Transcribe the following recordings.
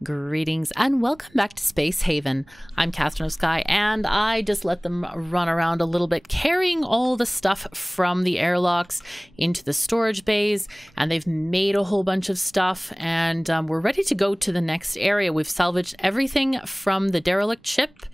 Greetings and welcome back to Space Haven. I'm Katherine of Sky and I just let them run around a little bit carrying all the stuff from the airlocks into the storage bays and they've made a whole bunch of stuff and um, we're ready to go to the next area. We've salvaged everything from the derelict ship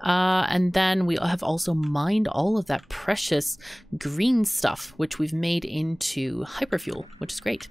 uh, and then we have also mined all of that precious green stuff which we've made into hyperfuel, which is great.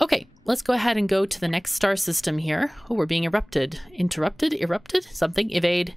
Okay, let's go ahead and go to the next star system here. Oh, we're being erupted. Interrupted? Erupted? Something? Evade.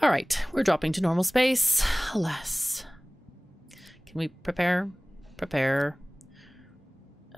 All right, we're dropping to normal space. Alas. Can we prepare? Prepare.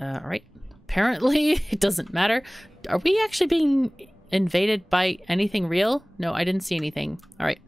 Uh, all right. Apparently, it doesn't matter. Are we actually being invaded by anything real? No, I didn't see anything. All right.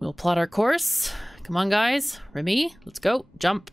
We'll plot our course. Come on, guys. Remy, let's go. Jump.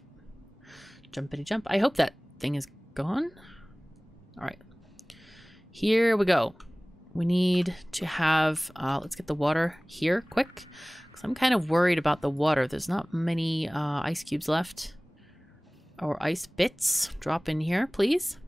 Jumpity jump. I hope that thing is gone. All right. Here we go. We need to have, uh, let's get the water here quick. Because I'm kind of worried about the water. There's not many uh, ice cubes left. Or ice bits. Drop in here, please.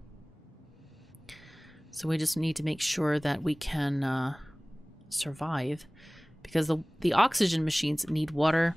So we just need to make sure that we can uh, survive. Because the, the oxygen machines need water.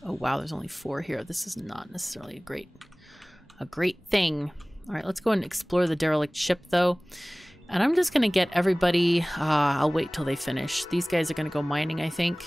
Oh wow, there's only four here. This is not necessarily a great a great thing. All right, let's go and explore the derelict ship, though. And I'm just going to get everybody... Uh, I'll wait till they finish. These guys are going to go mining, I think.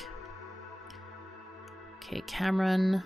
Okay, Cameron.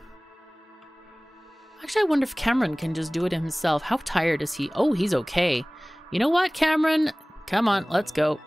Actually, I wonder if Cameron can just do it himself. How tired is he? Oh, he's okay. You know what, Cameron? Come on, let's go.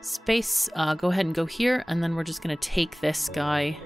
Space, uh, go ahead and go here, and then we're just to take this guy.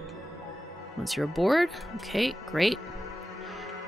Once you're aboard. Okay, great.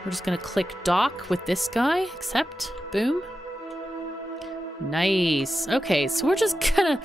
We're just gonna click dock with this guy, accept, boom. Nice. Okay, so we're just gonna,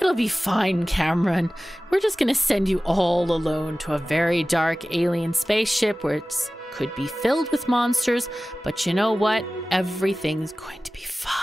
it'll be fine, Cameron. We're just gonna send you all alone to a very dark alien spaceship where it could be filled with monsters, but you know what? Everything's going to be fine.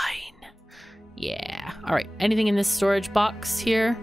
Yeah. All right, anything in this storage box here?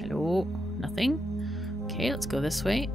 Hello? Nothing? Okay, let's go this way.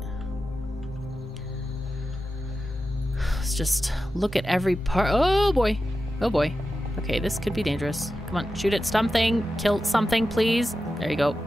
Let's just look at every part. Oh boy. Oh boy. Okay, this could be dangerous. Come on, shoot at something. Kill something, please. There you go.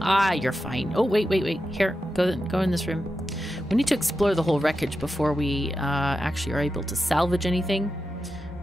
Ah, you're fine. Oh, wait, wait, wait. Here, go, go in this room. We need to explore the whole wreckage before we uh, actually are able to salvage anything.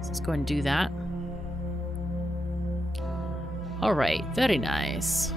So let's go and do that. All right, very nice.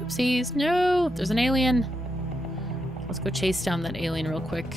Oopsies, no, there's an alien. Let's go chase down that alien real quick.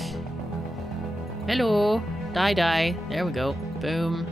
Hello. Die, die. There we go. Boom.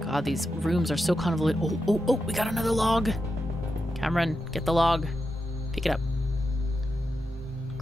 God, these rooms are so convoluted. Oh, oh, oh, we got another log. Cameron, get the log. Pick it up.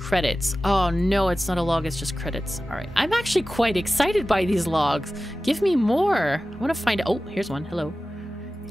Credits. Oh, no, it's not a log. It's just credits. All right. I'm actually quite excited by these logs. Give me more. I want to find... Oh, here's one. Hello.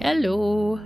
Hello.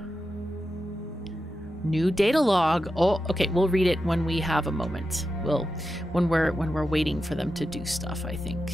New data log. Oh, okay. We'll read it when we have a moment. We'll when we're when we're waiting for them to do stuff. I think.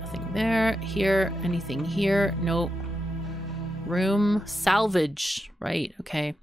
Nothing there. Here. Anything here? Nope. Room salvage. Right. Okay.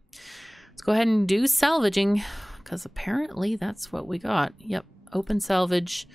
Let's go ahead and do salvaging because apparently that's what we got. Yep. Open salvage.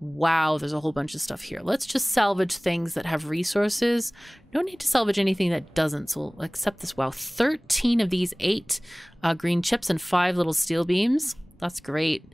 Wow, there's a whole bunch of stuff here. Let's just salvage things that have resources. No need to salvage anything that doesn't, so we'll accept this. Wow, 13 of these, 8 uh, green chips and 5 little steel beams. That's great.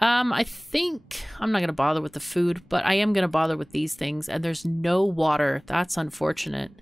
Um, I think I'm not going to bother with the food, but I am going to bother with these things. And there's no water. That's unfortunate.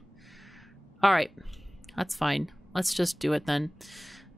All right, that's fine. Let's just do it then.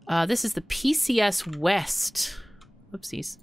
Uh, this is the PCS West. Oopsies.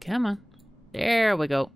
Come on. There we go.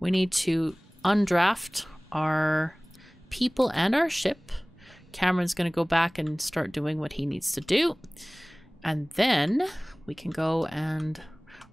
We need to undraft our people and our ship. Cameron's going to go back and start doing what he needs to do. And then we can go and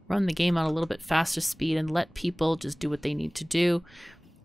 run the game on a little bit faster speed and let people just do what they need to do.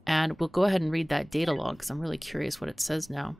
And we'll go ahead and read that data log because I'm really curious what it says now.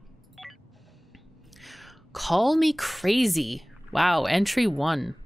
Call me crazy. Wow, entry one.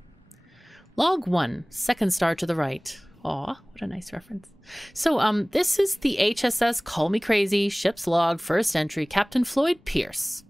Log one, second star to the right. Aw, what a nice reference. So, um, this is the HSS Call Me Crazy, ship's log, first entry, Captain Floyd Pierce.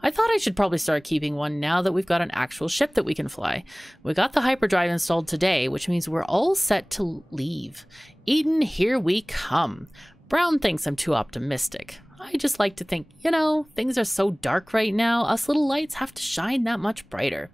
I thought I should probably start keeping one now that we've got an actual ship that we can fly. We got the hyperdrive installed today, which means we're all set to leave. Eden, here we come. Brown thinks I'm too optimistic. I just like to think, you know, things are so dark right now, us little lights have to shine that much brighter.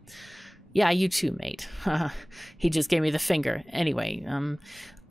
Yeah, you too, mate. he just gave me the finger. Anyway, um,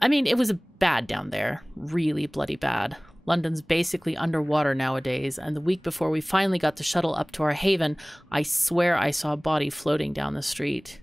I mean, it was bad down there. Really bloody bad. London's basically underwater nowadays, and the week before we finally got the shuttle up to our haven, I swear I saw a body floating down the street.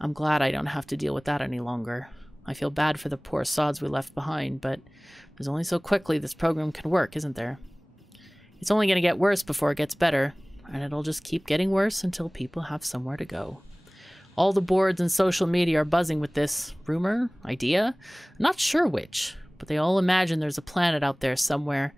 I'm glad I don't have to deal with that any longer. I feel bad for the poor sods we left behind, but there's only so quickly this program can work, isn't there? It's only going to get worse before it gets better, and it'll just keep getting worse until people have somewhere to go. All the boards and social media are buzzing with this rumor, idea. Not sure which, but they all imagine there's a planet out there somewhere,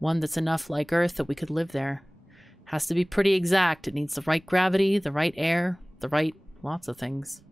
one that's enough like Earth that we could live there. Has to be pretty exact. It needs the right gravity, the right air, the right lots of things.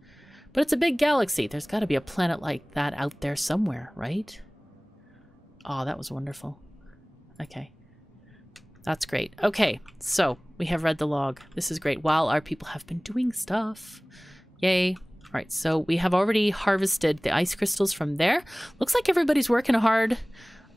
But it's a big galaxy. There's got to be a planet like that out there somewhere, right? Oh, that was wonderful. Okay. That's great. Okay, so we have read the log. This is great. While our people have been doing stuff. Yay. All right, so we have already harvested the ice crystals from there. Looks like everybody's working hard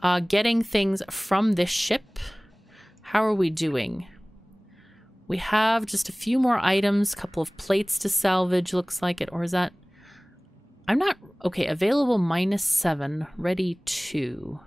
uh, getting things from this ship. How are we doing? We have just a few more items, a couple of plates to salvage, looks like it. Or is that... I'm not... Okay, available minus seven, ready two.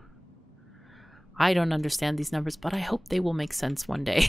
I don't understand these numbers, but I hope they will make sense one day.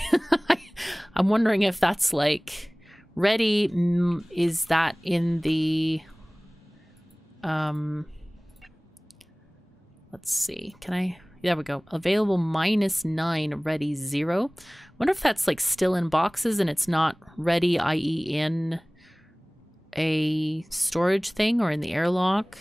I'm wondering if that's like ready mm, is that in the um let's see. Can I there we go. Available minus nine, ready zero. Wonder if that's like still in boxes and it's not ready, i.e. in a storage thing or in the airlock.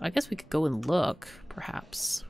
I guess we could go and look, perhaps.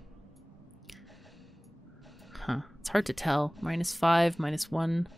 It's hard to tell. Minus five, minus one.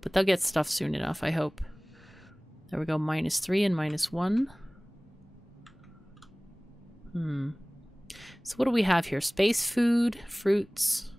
But they'll get stuff soon enough, I hope. There we go. Minus three and minus one. Hmm. So what do we have here? Space food, fruits,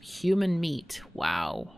human meat. Wow.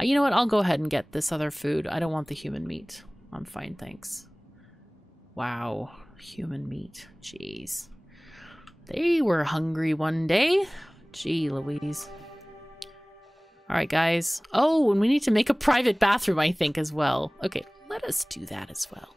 Uh, you know what? I'll go ahead and get this other food. I don't want the human meat. I'm fine, thanks. Wow. Human meat. Jeez. They were hungry one day. Gee Louise. Alright, guys. Oh, and we need to make a private bathroom, I think, as well. Okay, let us do that as well.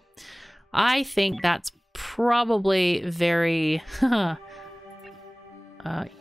I think that's probably very... uh,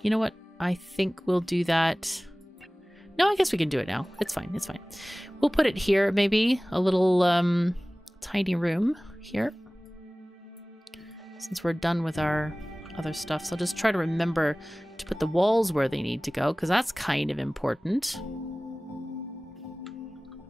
you know what? I think we'll do that... No, I guess we can do it now. It's fine. It's fine. We'll put it here, maybe. A little um, tiny room here. Since we're done with our other stuff. So I'll just try to remember to put the walls where they need to go, because that's kind of important.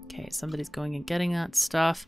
Okay, somebody's going and getting that stuff.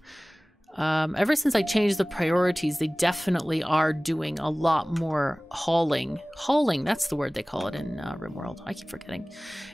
Um, ever since I changed the priorities, they definitely are doing a lot more hauling. Hauling, that's the word they call it in uh, RimWorld. I keep forgetting.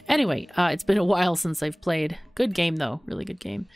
Anyway, uh, it's been a while since I've played. Good game, though. Really good game.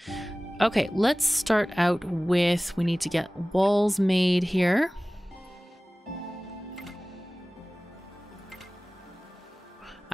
Okay, let's start out with... We need to get walls made here.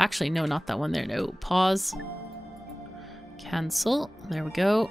Actually, no, not that one there. No, pause. Cancel. There we go.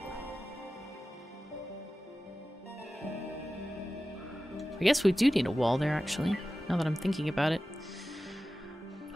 I guess we do need a wall there, actually, now that I'm thinking about it.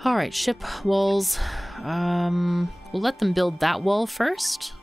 Alright, ship walls. Um, we'll let them build that wall first.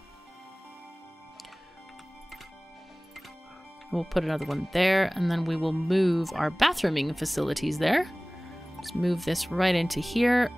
We'll put another one there, and then we will move our bathrooming facilities there. Just move this right into here.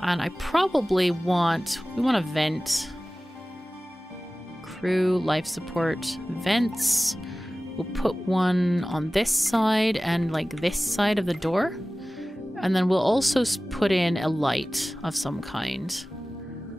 And I probably want, we want a vent. Crew, life support, vents. We'll put one on this side and like this side of the door. And then we'll also put in a light of some kind.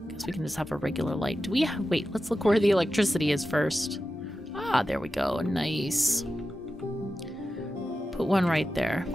Guess we can just have a regular light. Do we have, wait, let's look where the electricity is first. Ah, there we go. Nice. Put one right there.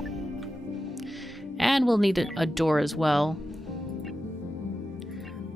And we'll need a, a door as well.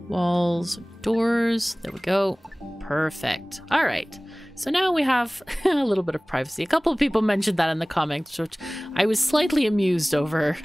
Walls, doors. There we go. Perfect. All right. So now we have a little bit of privacy. A couple of people mentioned that in the comments, which I was slightly amused over.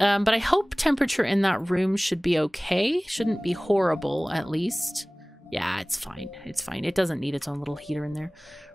Um, but I hope temperature in that room should be okay. Shouldn't be horrible, at least. Yeah, it's fine. It's fine. It doesn't need its own little heater in there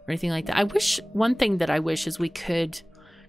or anything like that. I wish, one thing that I wish is we could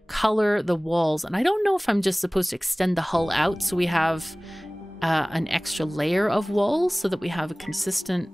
color the walls. And I don't know if I'm just supposed to extend the hull out so we have uh, an extra layer of walls so that we have a consistent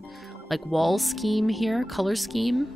like wall scheme here, color scheme,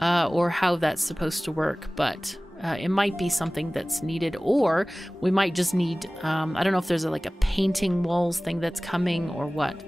uh, or how that's supposed to work. But uh, it might be something that's needed, or we might just need, um, I don't know if there's a, like a painting walls thing that's coming or what.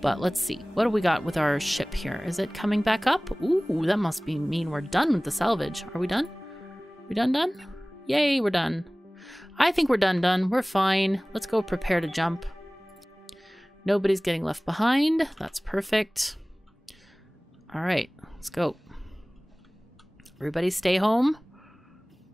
But let's see. What do we got with our ship here? Is it coming back up? Ooh, that must be mean we're done with the salvage. Are we done? We done done? Yay, we're done. I think we're done done. We're fine. Let's go prepare to jump. Nobody's getting left behind. That's perfect. All right, let's go. Everybody stay home.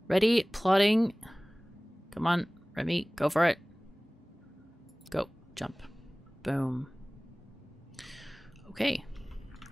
Ready, plotting. Come on, Remy, go for it. Go, jump. Boom. Okay.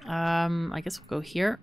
Um, I guess we'll go here.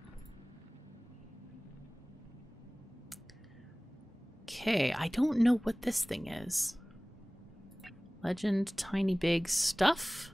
Okay, I don't know what this thing is. Legend, tiny big stuff.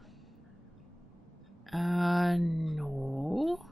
Uh, no.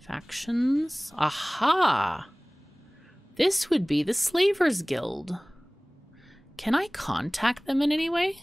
Factions. Aha! This would be the Slavers Guild. Can I contact them in any way?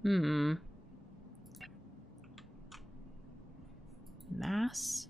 Hmm. Mass?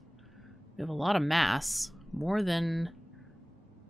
We have a lot of mass. More than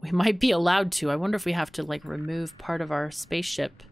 we might be allowed to. I wonder if we have to, like, remove part of our spaceship.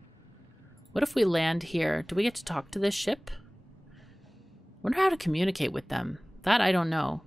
What if we land here? Do we get to talk to this ship? wonder how to communicate with them. That I don't know.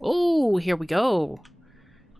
Oh, here we go.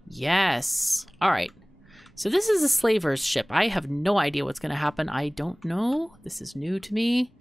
Yes. All right. So this is a slaver's ship. I have no idea what's going to happen. I don't know. This is new to me.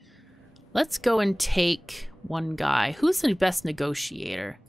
Let's go and take one guy. Who's the best negotiator?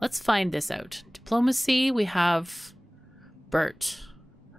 Let's find this out. Diplomacy, we have Bert.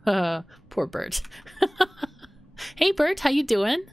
Uh, poor Bert. hey, Bert, how you doing?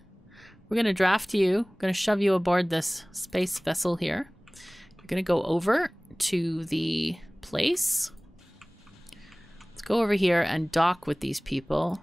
We're going to draft you. We're going to shove you aboard this space vessel here. You're going to go over to the place. Let's go over here and dock with these people.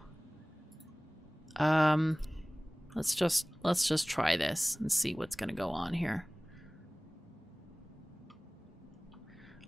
Um, let's just let's just try this and see what's going to go on here.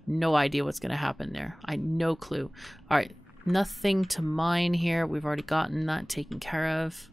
No idea what's going to happen there. I no clue. All right, nothing to mine here. We've already gotten that taken care of.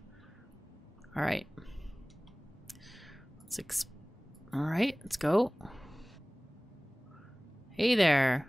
All right. Let's All right, let's go. Hey there.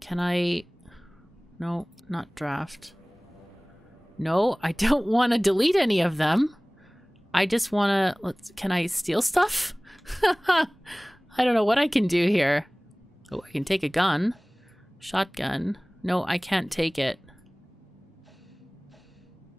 Can I... No, not draft. No, I don't want to delete any of them. I just want to... Let's. Can I steal stuff? I don't know what I can do here. Oh, I can take a gun. Shotgun. No, I can't take it.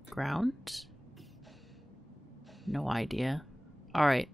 Ground? No idea. Alright.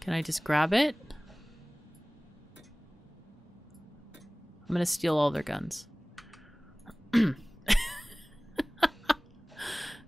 Can I just grab it? I'm gonna steal all their guns.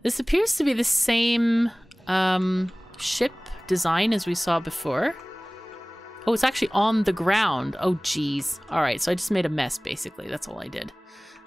This appears to be the same um, ship design as we saw before. Oh, it's actually on the ground. Oh, geez. All right, so I just made a mess, basically. That's all I did.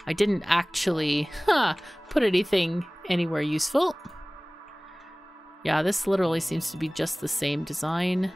I didn't actually huh, put anything anywhere useful. Yeah, this literally seems to be just the same design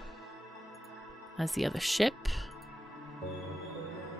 as the other ship.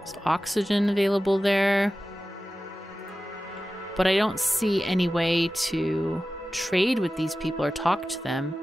There's oxygen available there. But I don't see any way to trade with these people or talk to them.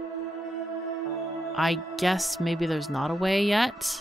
I guess maybe there's not a way yet.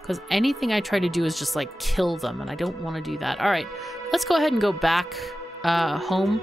Because anything I try to do is just like kill them, and I don't want to do that. All right, let's go ahead and go back uh, home.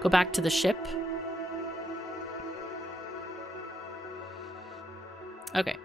Go back to the ship. Okay.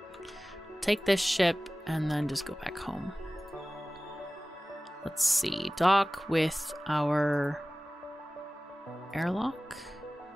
Take this ship and then just go back home. Let's see. Dock with our airlock.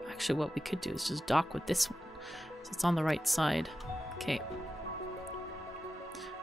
Actually, what we could do is just dock with this one. So it's on the right side. Okay.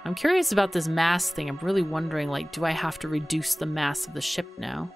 I'm curious about this mass thing. I'm really wondering, like, do I have to reduce the mass of the ship now?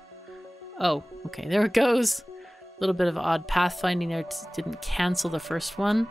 Oh, okay, there it goes. A little bit of odd pathfinding there. Didn't cancel the first one.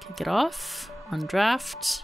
Kick it off. Undraft.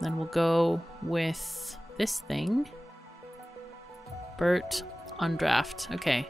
Then we'll go with this thing. Bert, undraft. Okay.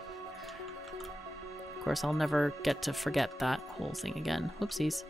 Of course, I'll never get to forget that whole thing again. Whoopsies.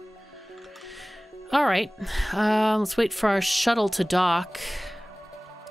All right. Uh, let's wait for our shuttle to dock.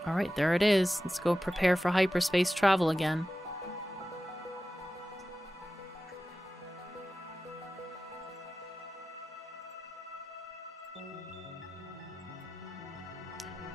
All right, there it is. Let's go prepare for hyperspace travel again.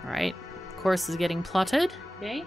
All right. Course is getting plotted. Okay.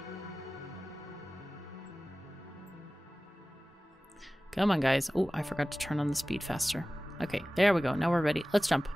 Come on, guys. Oh, I forgot to turn on the speed faster. Okay, there we go. Now we're ready. Let's jump.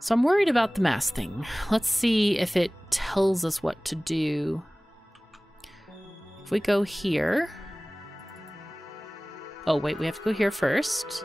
So I'm worried about the mass thing. Let's see if it tells us what to do. If we go here... Oh, wait, we have to go here first.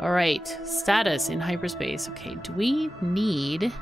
All right, status in hyperspace. Okay, do we need...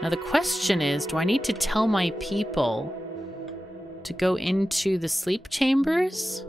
Now the question is, do I need to tell my people to go into the sleep chambers?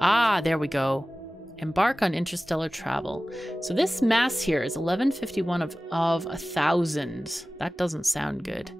Ah, there we go. Embark on interstellar travel. So this mass here is 1151 of, of a thousand. That doesn't sound good.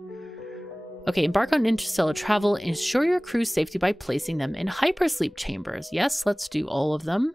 Okay, embark on interstellar travel. Ensure your crew's safety by placing them in hypersleep chambers. Yes, let's do all of them.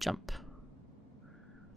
Jump.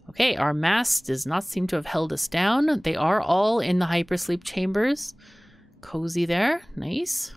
Okay, our mass does not seem to have held us down. They are all in the hypersleep chambers. Cozy there. Nice.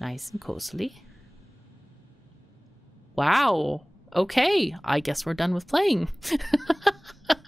Nice and cosily. Wow. Okay, I guess we're done with playing.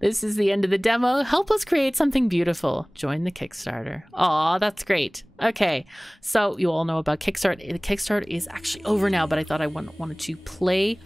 this is the end of the demo. Help us create something beautiful. Join the Kickstarter. Aw, that's great. Okay, so you all know about Kickstarter. The Kickstart is actually over now, but I thought I wanted to play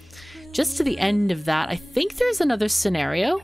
just to the end of that, I think there's another scenario.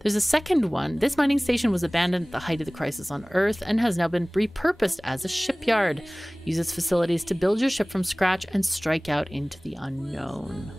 There's a second one. This mining station was abandoned at the height of the crisis on Earth and has now been repurposed as a shipyard. Use its facilities to build your ship from scratch and strike out into the unknown.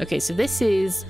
Okay, so this is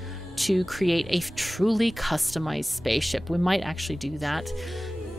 to create a truly customized spaceship. We might actually do that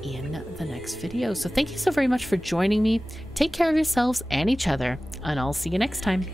in the next video. So thank you so very much for joining me. Take care of yourselves and each other, and I'll see you next time.